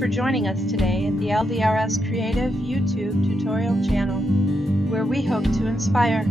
for joining us today at the LDRS Creative YouTube tutorial channel, where we hope to inspire.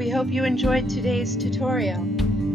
We hope you enjoyed today's tutorial.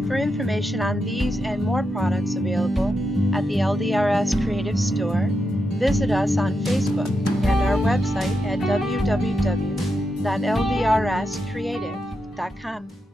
For information on these and more products available at the LDRS Creative Store, visit us on Facebook and our website at www.ldrscreative.com.